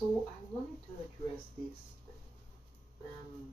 So I wanted to address this um,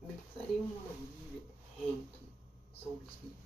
because I didn't want to leave it hanky, so to speak.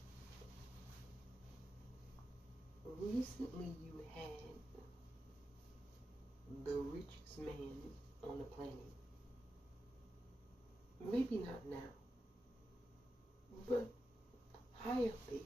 Recently, you had the richest man on the planet. Maybe not now, but high up there.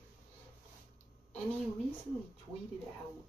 And he recently tweeted out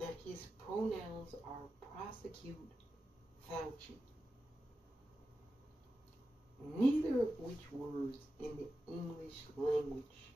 that his pronouns are prosecute Fauci. Neither of which words in the English language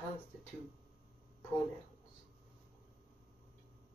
constitute pronouns.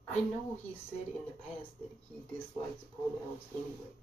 I know he said in the past that he dislikes pronouns anyway.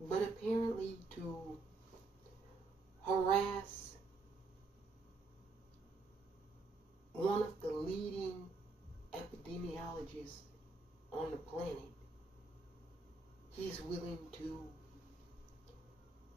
But apparently to harass one of the leading epidemiologists on the planet, he's willing to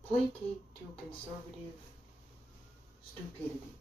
placate to conservative stupidity.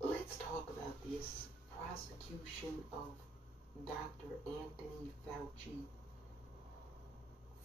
Let's talk about this prosecution of Dr. Anthony Fauci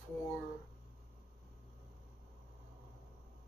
for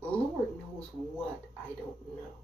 Lord knows what I don't know.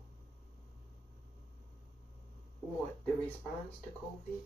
What, the response to COVID?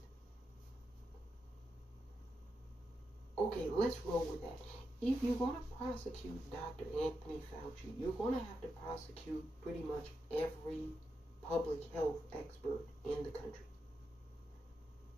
Okay, let's roll with that. If you're going to prosecute Dr. Anthony Fauci, you're going to have to prosecute pretty much every public health expert in the country.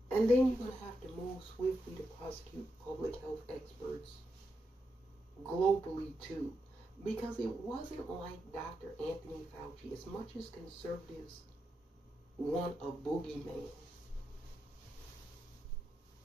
And then you're going to have to move swiftly to prosecute public health experts globally too. Because it wasn't like Dr. Anthony Fauci, as much as conservatives want a boogeyman,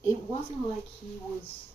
it wasn't like he was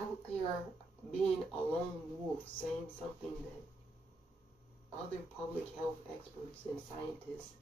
out there being a lone wolf saying something that other public health experts and scientists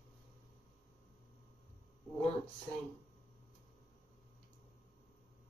weren't saying.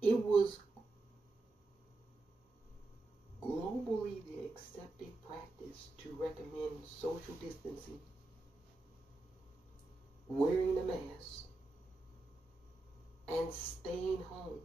It was globally the accepted practice to recommend social distancing, wearing a mask, and staying home.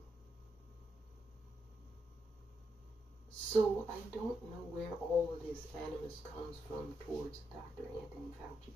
So I don't know where all of this animus comes from towards Dr. Anthony Fauci.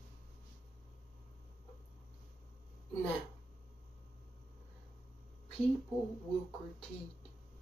Now, people will critique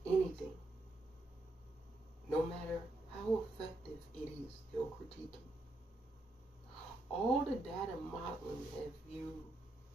anything no matter how effective it is, they'll critique it. All the data modeling, if you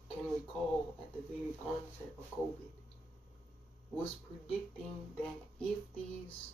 can recall at the very onset of COVID, was predicting that if these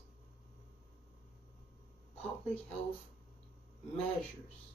public health measures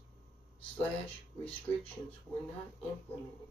slash restrictions were not implemented,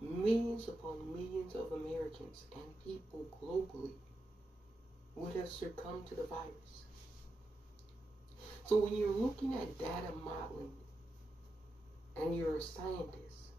millions upon millions of Americans and people globally would have succumbed to the virus. So when you're looking at data modeling and you're a scientist,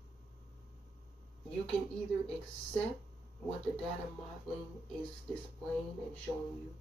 you can either accept what the data modeling is displaying and showing you,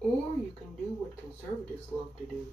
or you can do what conservatives love to do,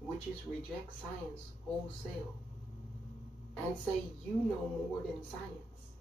which is reject science wholesale and say you know more than science.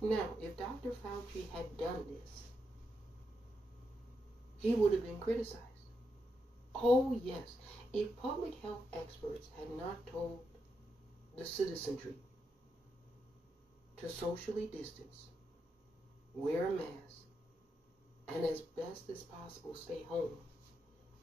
Now, if Dr. Fauci had done this, he would have been criticized. Oh, yes. If public health experts had not told the citizenry to socially distance, wear a mask, and as best as possible stay home,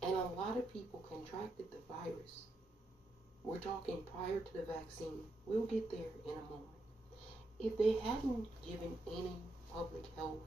and a lot of people contracted the virus, we're talking prior to the vaccine, we'll get there in a moment. If they hadn't given any public health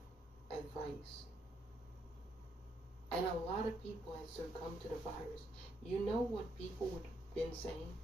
advice, and a lot of people had succumbed to the virus, you know what people would have been saying?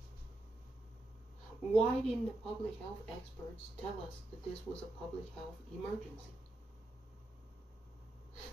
Why didn't the public health experts tell us that this was a public health emergency?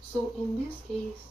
So in this case,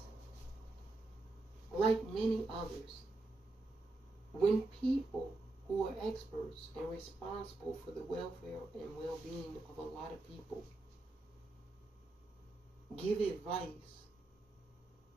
like many others, when people who are experts and responsible for the welfare and well being of a lot of people. Give advice,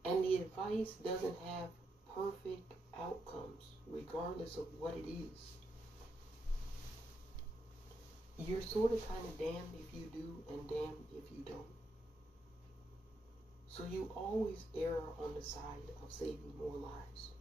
and the advice doesn't have perfect outcomes, regardless of what it is. You're sort of kind of damned if you do and damned if you don't. So you always err on the side of saving more lives,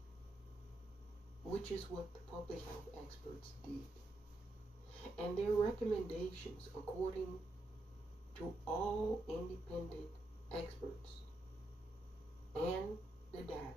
which is what the public health experts did. And their recommendations, according to all independent experts and the data,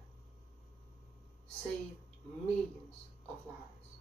save millions of lives.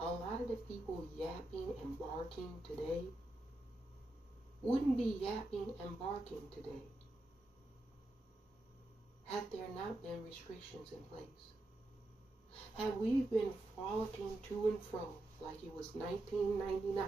A lot of the people yapping and barking today wouldn't be yapping and barking today had there not been restrictions in place. Had we been frolicking to and fro like it was 1999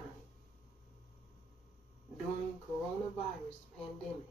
during coronavirus pandemic,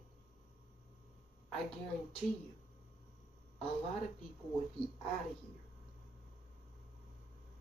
I guarantee you a lot of people would be out of here.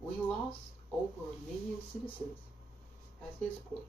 We lost over a million citizens at this point.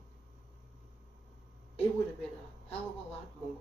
It would have been a hell of a lot more.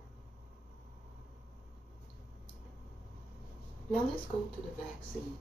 Now let's go to the vaccine.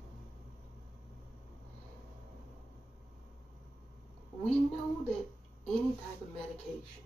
We know that any type of medication,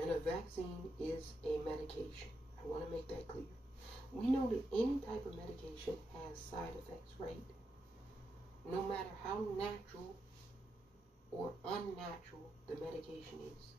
and a vaccine is a medication. I want to make that clear. We know that any type of medication has side effects, right? No matter how natural or unnatural the medication is.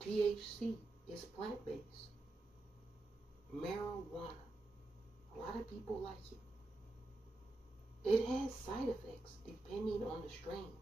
THC is plant based. Marijuana. A lot of people like it. It has side effects depending on the strain,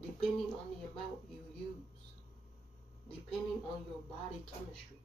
depending on the amount you use, depending on your body chemistry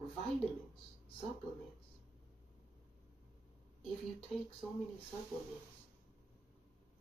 vitamins, supplements. If you take so many supplements,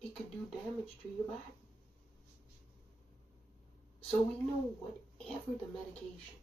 it could do damage to your body. So we know whatever the medication.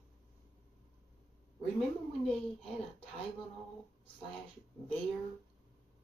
Remember when they had a Tylenol slash Bayer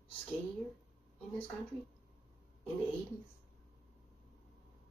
scare in this country in the 80s?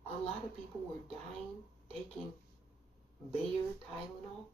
A lot of people were dying taking Bayer Tylenol.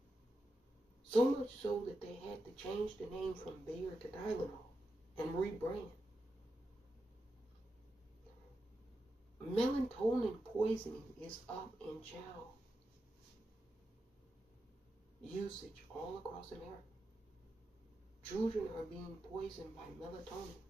So much so that they had to change the name from Bayer to Tylenol and rebrand. Melatonin poisoning is up in child usage all across America. Children are being poisoned by melatonin.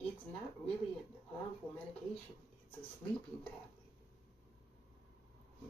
It's not really a harmful medication, it's a sleeping tablet.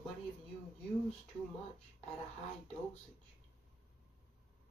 But if you use too much at a high dosage,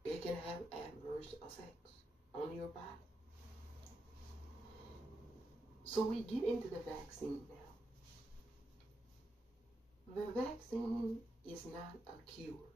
it can have adverse effects on your body. So we get into the vaccine now. The vaccine is not a cure.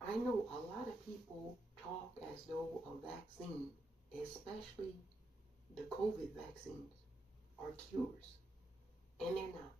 I know a lot of people talk as though a vaccine, especially the COVID vaccines, are cures, and they're not.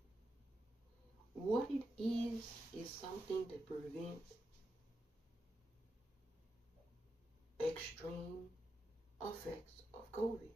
What it is, is something to prevent extreme effects of COVID,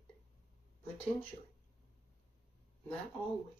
potentially. Not always.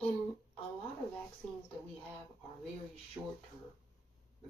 And a lot of vaccines that we have are very short term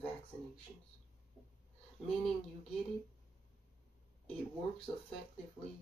vaccinations, meaning you get it, it works effectively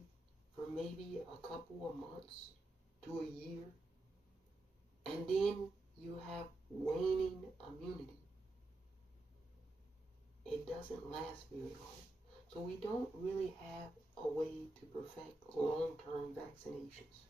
for maybe a couple of months to a year, and then you have waning immunity. It doesn't last very long. So we don't really have a way to perfect long-term vaccinations.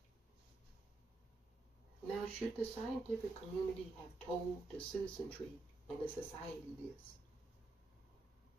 Now, should the scientific community have told the citizenry and the society this?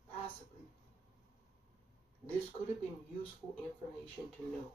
Possibly. This could have been useful information to know.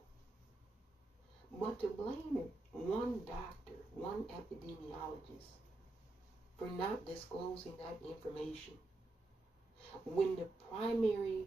But to blame one doctor, one epidemiologist, for not disclosing that information when the primary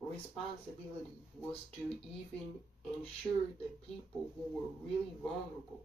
responsibility was to even ensure that people who were really vulnerable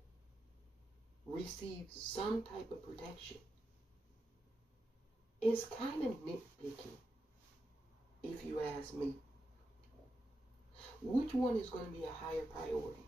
received some type of protection It's kind of nitpicking, if you ask me. Which one is going to be a higher priority?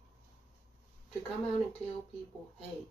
To come out and tell people, hey,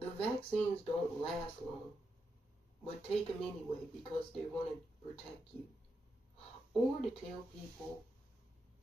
the vaccines don't last long. But take them anyway because they're going to protect you. Or to tell people,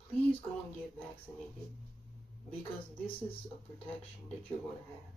please go and get vaccinated because this is a protection that you're going to have.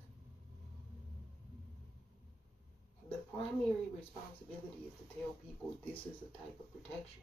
The primary responsibility is to tell people this is a type of protection.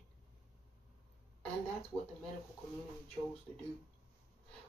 And that's what the medical community chose to do.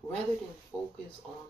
Rather than focus on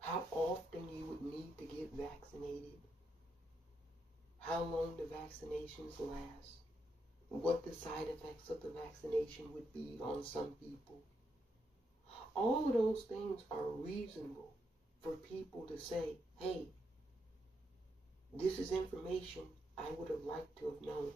how often you would need to get vaccinated, how long the vaccinations last, what the side effects of the vaccination would be on some people. All of those things are reasonable for people to say, hey, this is information I would have liked to have known.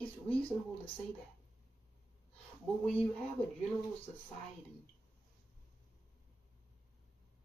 It's reasonable to say that. But when you have a general society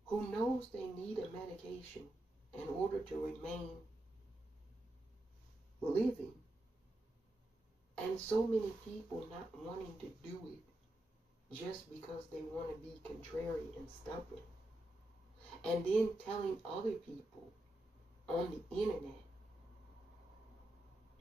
who knows they need a medication in order to remain living, and so many people not wanting to do it just because they want to be contrary and stubborn, and then telling other people on the internet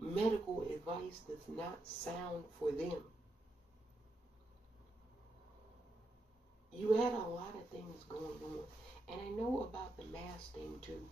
medical advice does not sound for them. You had a lot of things going on. And I know about the mask thing too.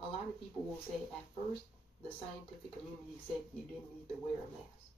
A lot of people will say at first the scientific community said you didn't need to wear a mask.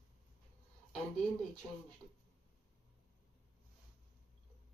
And then they changed it.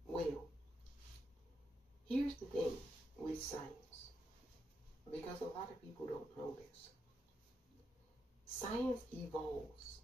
Well, here's the thing with science, because a lot of people don't know this. Science evolves.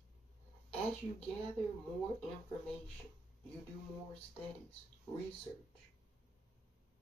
As you gather more information, you do more studies, research,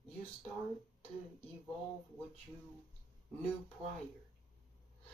you start to evolve what you knew prior.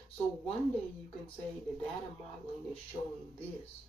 So one day you can say the data modeling is showing this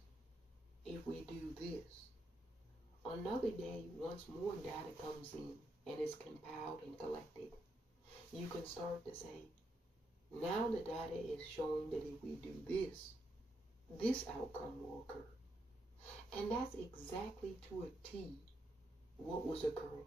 if we do this. Another day, once more data comes in and is compiled and collected, you can start to say, now the data is showing that if we do this, this outcome will occur. And that's exactly to a T what was occurring.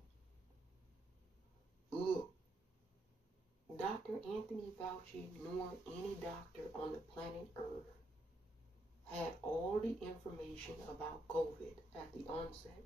Look, Dr. Anthony Fauci nor any doctor on the planet Earth had all the information about COVID at the onset,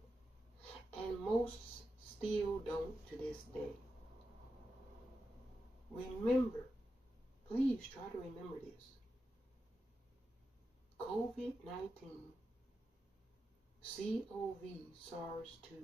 and most still don't to this day. Remember, please try to remember this. COVID 19, COV SARS 2,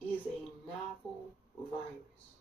is a novel virus.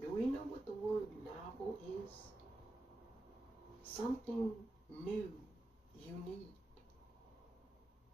Do we know what the word novel is? Something new, unique,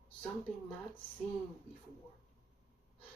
something not seen before.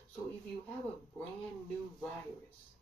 So if you have a brand new virus,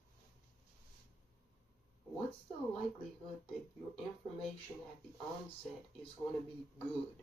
what's the likelihood that your information at the onset is going to be good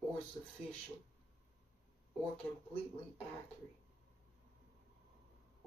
or sufficient or completely accurate?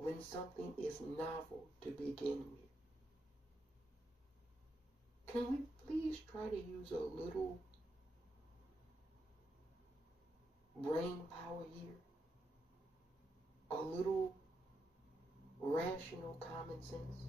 When something is novel to begin with. Can we please try to use a little brain power here? A little rational common sense?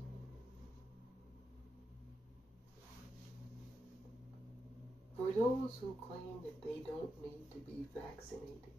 For those who claim that they don't need to be vaccinated,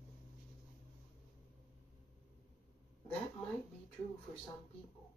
that might be true for some people.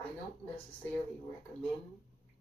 I don't necessarily recommend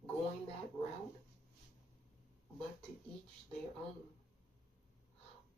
going that route, but to each their own.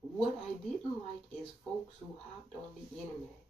What I didn't like is folks who hopped on the internet,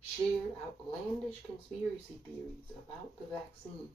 shared outlandish conspiracy theories about the vaccine,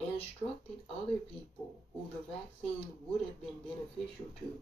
instructed other people who the vaccine would have been beneficial to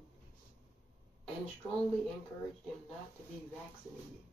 and strongly encouraged them not to be vaccinated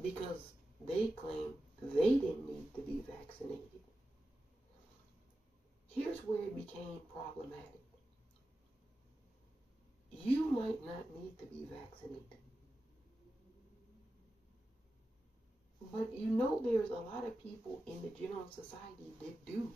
because they claim they didn't need to be vaccinated. Here's where it became problematic. You might not need to be vaccinated. But you know there's a lot of people in the general society that do.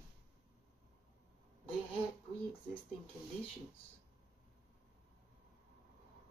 They had pre-existing conditions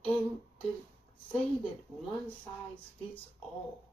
and to say that one size fits all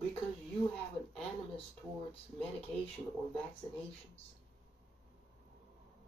because you have an animus towards medication or vaccinations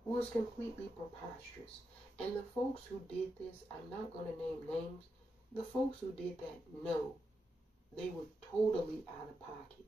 was completely preposterous. And the folks who did this, I'm not going to name names, the folks who did that know they were totally out of pocket.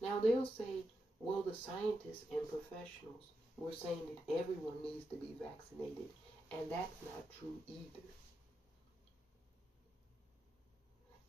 Now they'll say, well, the scientists and professionals were saying that everyone needs to be vaccinated, and that's not true either.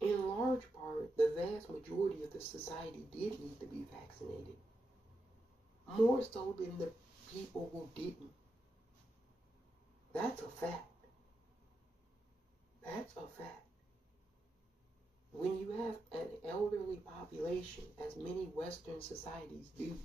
In large part, the vast majority of the society did need to be vaccinated. More so than the people who didn't. That's a fact. That's a fact. When you have an elderly population, as many Western societies do,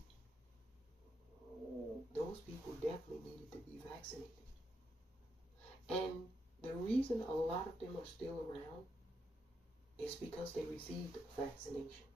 those people definitely needed to be vaccinated. And the reason a lot of them are still around is because they received vaccination.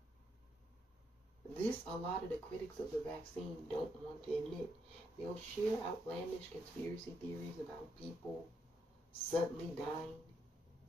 This, a lot of the critics of the vaccine don't want to admit. They'll share outlandish conspiracy theories about people suddenly dying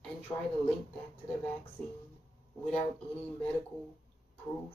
and try to link that to the vaccine without any medical proof.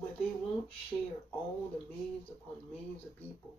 But they won't share all the millions upon millions of people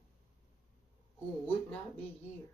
who would not be here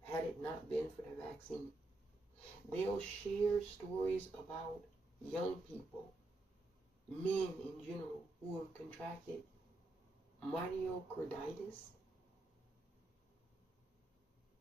had it not been for the vaccine. They'll share stories about young people, men in general, who have contracted myocarditis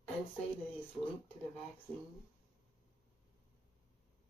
and say that it's linked to the vaccine.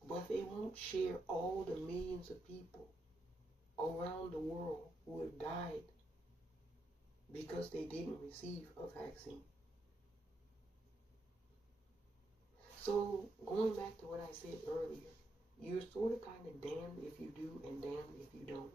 But they won't share all the millions of people around the world who have died because they didn't receive a vaccine. So, going back to what I said earlier, you're sort of kind of damned if you do and damned if you don't.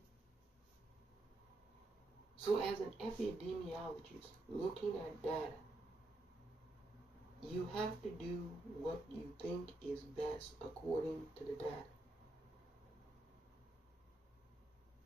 So, as an epidemiologist looking at data, you have to do what you think is best according to the data.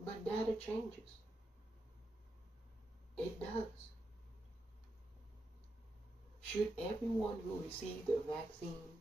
But data changes. It does. Should everyone who received a vaccine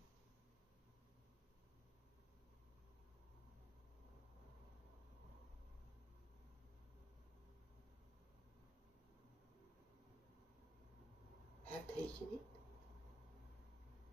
have taken it?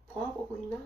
Probably not.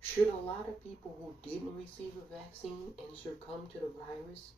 Should a lot of people who didn't receive a vaccine and succumb to the virus,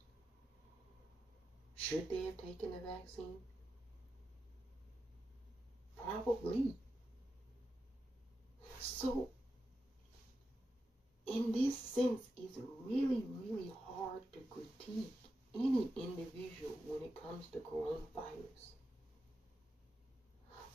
should they have taken the vaccine? Probably. So, in this sense, it's really, really hard to critique any individual when it comes to coronavirus.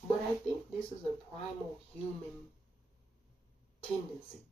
But I think this is a primal human tendency.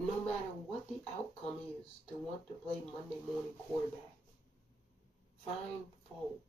No matter what the outcome is, to want to play Monday morning quarterback, find fault,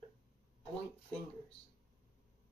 point fingers,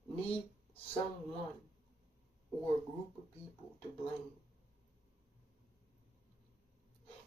need someone or a group of people to blame.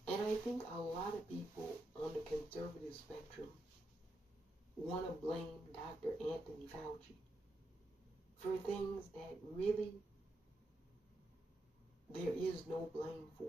And I think a lot of people on the conservative spectrum want to blame Dr. Anthony Fauci for things that really there is no blame for.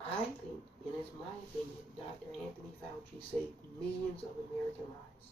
I think, and it's my opinion, Dr. Anthony Fauci saved millions of American lives.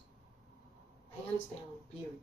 Hands down, period.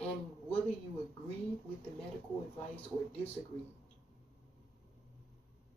And whether you agree with the medical advice or disagree,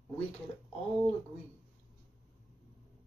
we can all agree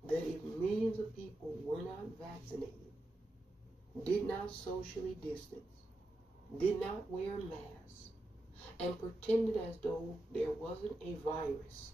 that if millions of people were not vaccinated, did not socially distance, did not wear masks, and pretended as though there wasn't a virus,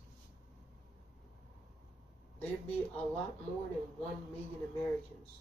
there'd be a lot more than one million Americans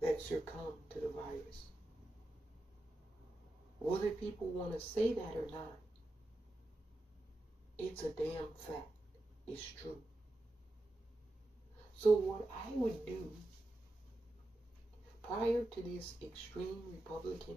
that succumb to the virus. Whether people want to say that or not, it's a damn fact. It's true. So what I would do prior to this extreme Republican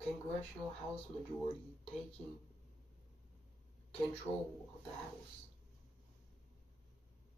congressional House majority taking control of the House,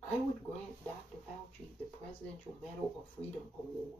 I would grant Dr. Fauci the Presidential Medal of Freedom Award.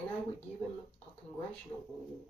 and I would give him a congressional award.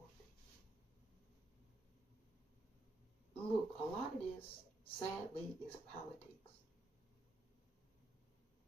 Look, a lot of this, sadly, is politics.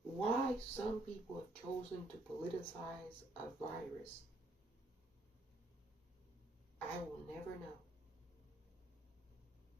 Why some people have chosen to politicize a virus, I will never know.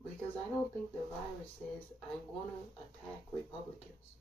Because I don't think the virus says, I'm going to attack Republicans.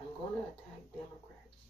I'm going to attack Democrats.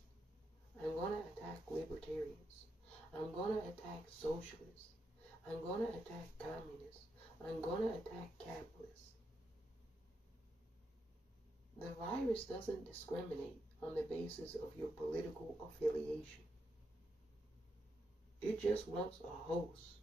I'm going to attack libertarians. I'm going to attack socialists. I'm going to attack communists. I'm going to attack capitalists. The virus doesn't discriminate on the basis of your political affiliation. It just wants a host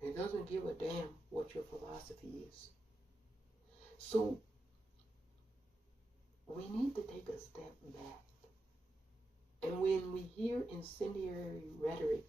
it doesn't give a damn what your philosophy is. So, we need to take a step back. And when we hear incendiary rhetoric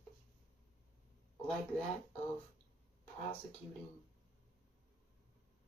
like that of prosecuting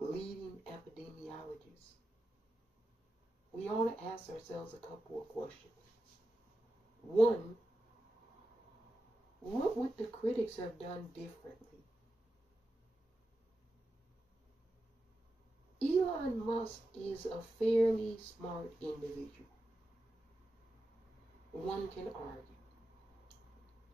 leading epidemiologists, we ought to ask ourselves a couple of questions. One, what would the critics have done differently? Elon Musk is a fairly smart individual. One can argue.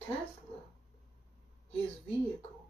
Tesla, his vehicle,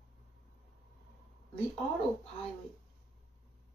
the autopilot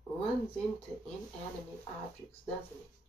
runs into inanimate objects, doesn't it?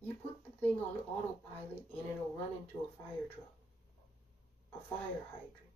You put the thing on autopilot and it'll run into a fire truck, a fire hydrant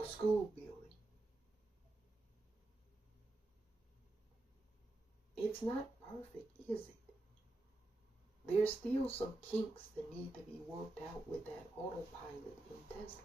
a school building. It's not perfect, is it? There's still some kinks that need to be worked out with that autopilot in Tesla.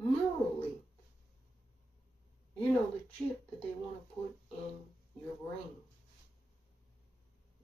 Neuralink. You know, the chip that they want to put in your brain.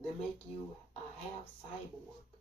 They make you a half cyborg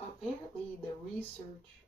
apparently the research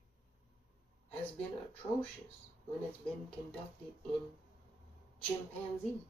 has been atrocious when it's been conducted in chimpanzees.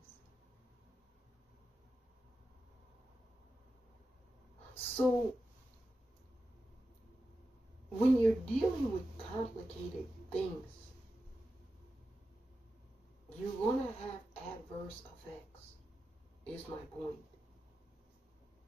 So, when you're dealing with complicated things, you're going to have adverse effects, is my point,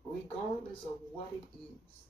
regardless of what it is.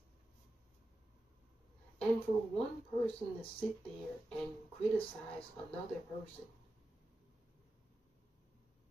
And for one person to sit there and criticize another person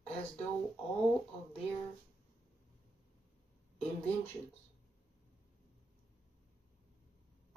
as though all of their inventions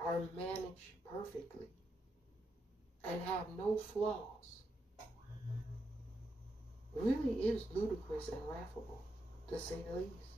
are managed perfectly and have no flaws really is ludicrous and laughable, to say the least.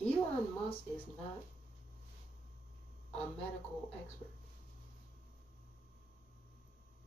Elon Musk is not a medical expert.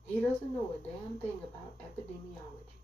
He doesn't know a damn thing about epidemiology.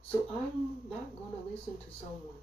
So I'm not going to listen to someone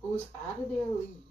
who's out of their league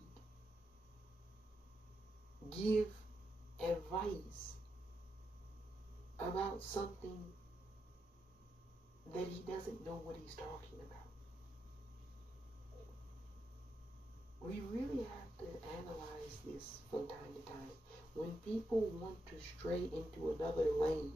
give advice about something that he doesn't know what he's talking about. we really have to analyze this from time to time. When people want to stray into another lane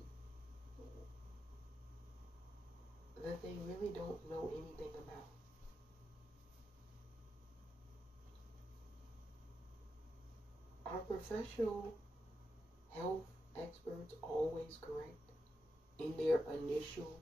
that they really don't know anything about. Are professional health experts always correct in their initial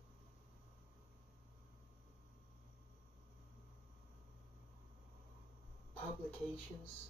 publications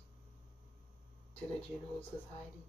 to the general society?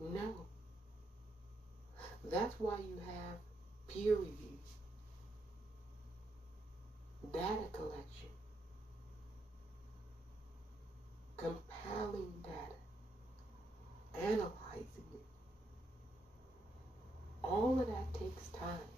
No. That's why you have peer review, data collection, compiling data, analyzing it. All of that takes time.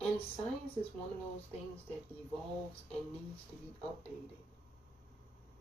And science is one of those things that evolves and needs to be updated.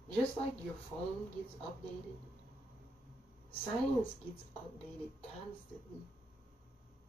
Just like your phone gets updated, Science gets updated constantly.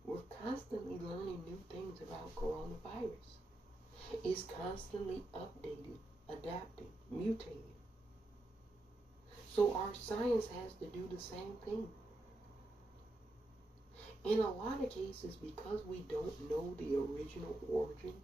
We're constantly learning new things about coronavirus. It's constantly updated, adapting, mutating. So our science has to do the same thing. In a lot of cases, because we don't know the original origin,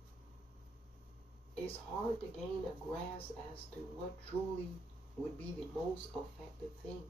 it's hard to gain a grasp as to what truly would be the most effective thing.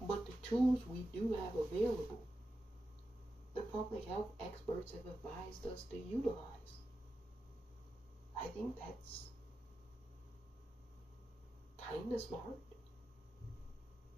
But the tools we do have available, the public health experts have advised us to utilize. I think that's kind of smart,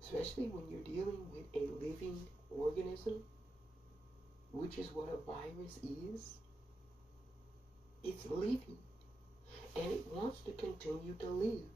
especially when you're dealing with a living organism, which is what a virus is. It's living, and it wants to continue to live.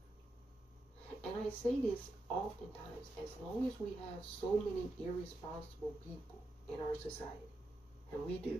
And I say this oftentimes as long as we have so many irresponsible people in our society, and we do,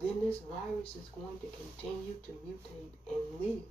then this virus is going to continue to mutate and live.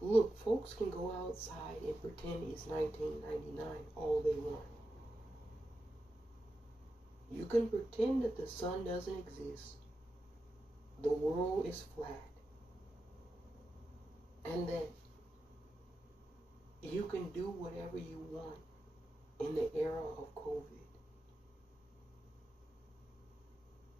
Look, folks can go outside and pretend it's 1999 all they want. You can pretend that the sun doesn't exist, the world is flat, and that you can do whatever you want in the era of COVID.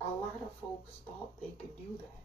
A lot of folks thought they could do that.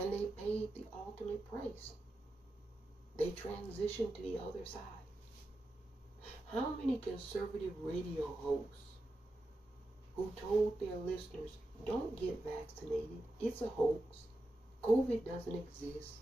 And they paid the ultimate price. They transitioned to the other side. How many conservative radio hosts who told their listeners, don't get vaccinated, it's a hoax, COVID doesn't exist,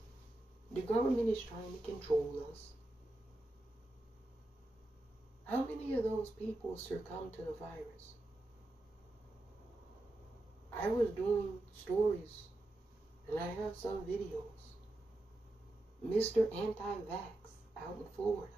the government is trying to control us. How many of those people succumbed to the virus? I was doing stories and I have some videos. Mr. Anti-Vax out in Florida.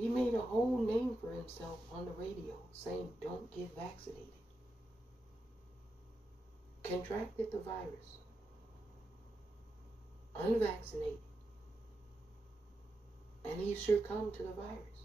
He made a whole name for himself on the radio saying, don't get vaccinated. Contracted the virus. Unvaccinated. And he succumbed to the virus.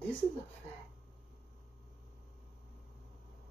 This is a fact.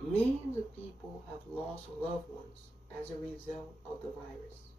Millions of people have lost loved ones as a result of the virus.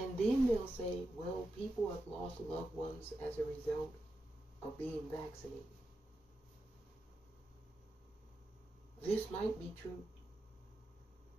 And then they'll say, well, people have lost loved ones as a result of being vaccinated. This might be true,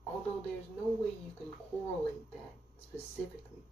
although there's no way you can correlate that specifically.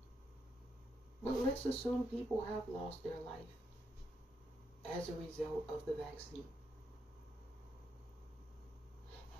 But let's assume people have lost their life as a result of the vaccine.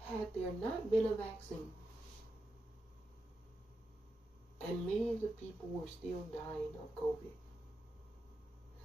Had there not been a vaccine, and millions of people were still dying of COVID.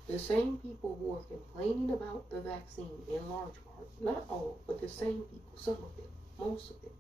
The same people who are complaining about the vaccine in large part, not all, but the same people, some of them, most of them,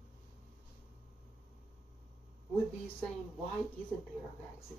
would be saying, why isn't there a vaccine?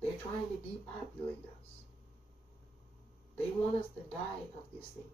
They're trying to depopulate us. They want us to die of this thing.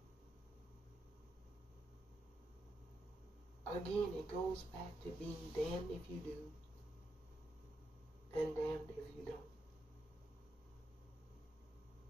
Again, it goes back to being damned if you do and damned if you don't.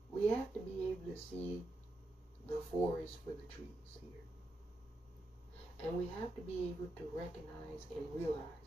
We have to be able to see the forest for the trees here. And we have to be able to recognize and realize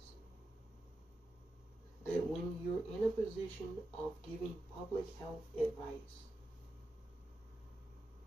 that when you're in a position of giving public health advice,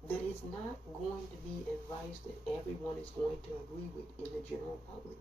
that it's not going to be advice that everyone is going to agree with in the general public.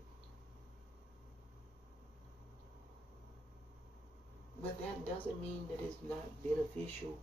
But that doesn't mean that it's not beneficial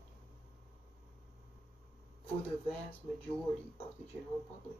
for the vast majority of the general public.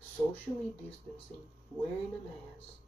Socially distancing, wearing a mask,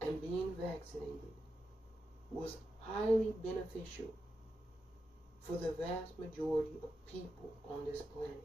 and being vaccinated was highly beneficial for the vast majority of people on this planet.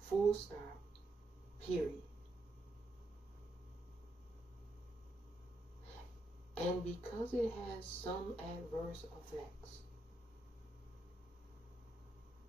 Full stop, period. And because it has some adverse effects,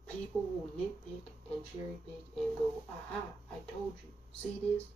people will nitpick and cherry pick and go, aha, I told you. See this?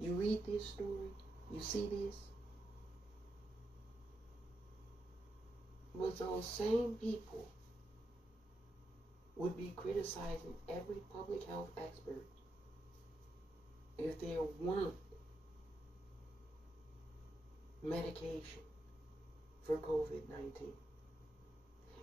You read this story, you see this. But those same people would be criticizing every public health expert if there weren't medication for COVID 19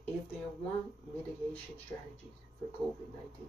if there weren't mitigation strategies for COVID 19,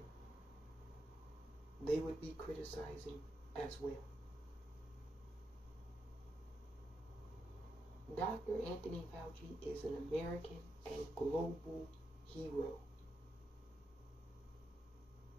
they would be criticizing as well. Dr. Anthony Fauci is an American and global hero.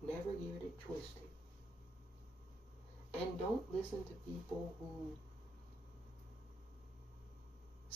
Never get it twisted. And don't listen to people who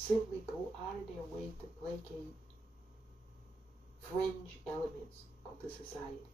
simply go out of their way to placate fringe elements of the society.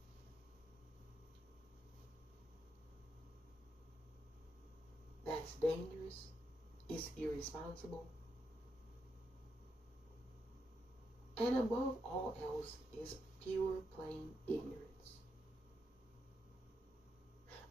That's dangerous, it's irresponsible, and above all else is pure plain ignorance.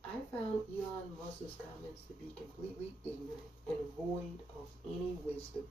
I found Elon Musk's comments to be completely ignorant and void of any wisdom.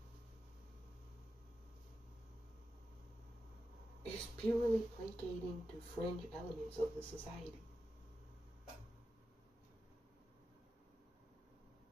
Is purely placating to fringe elements of the society.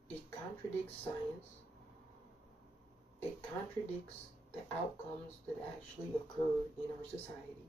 It contradicts science. It contradicts the outcomes that actually occur in our society.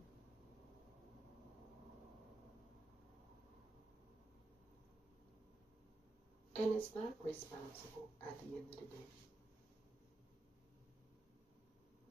And it's not responsible at the end of the day.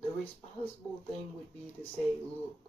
The responsible thing would be to say, look,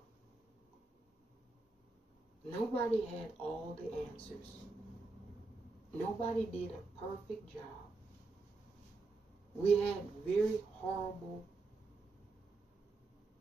nobody had all the answers. Nobody did a perfect job. We had very horrible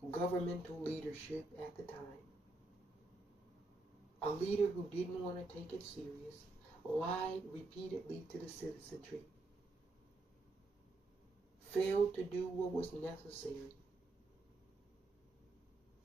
governmental leadership at the time. A leader who didn't want to take it serious, lied repeatedly to the citizenry, failed to do what was necessary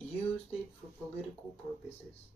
used it for political purposes.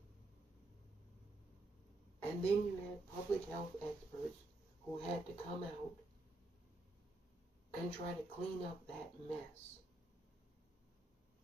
And then you had public health experts who had to come out and try to clean up that mess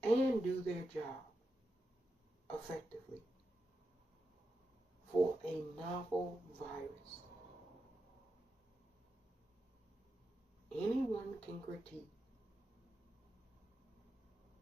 and do their job effectively for a novel virus. Anyone can critique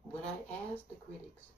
But I asked the critics,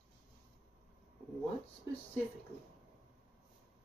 what specifically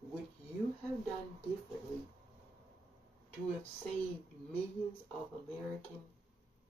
would you have done differently to have saved millions of American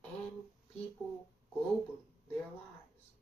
and people globally their lives?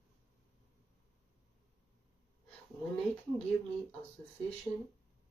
When they can give me a sufficient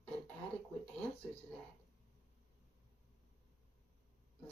and adequate answer to that,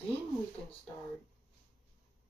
then we can start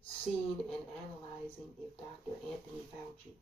seeing and analyzing if Dr. Anthony Fauci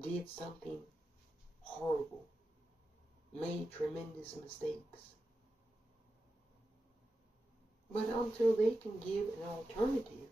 did something horrible, made tremendous mistakes. But until they can give an alternative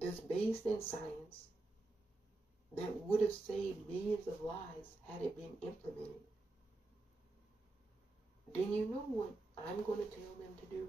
that's based in science that would have saved millions of lives had it been implemented, then you know what I'm going to tell them to do?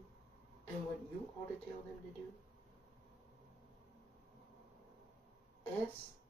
and what you ought to tell them to do?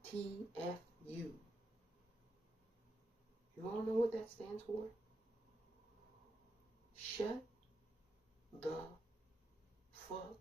STFU. You all know what that stands for? Shut the fuck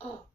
up.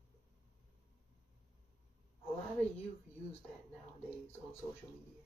A lot of youth use that nowadays on social media.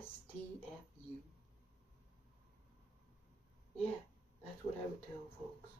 STFU. Yeah, that's what I would tell folks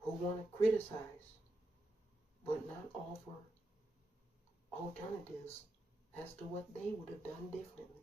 who want to criticize but not offer alternatives as to what they would have done differently.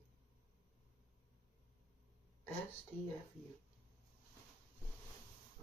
STFU.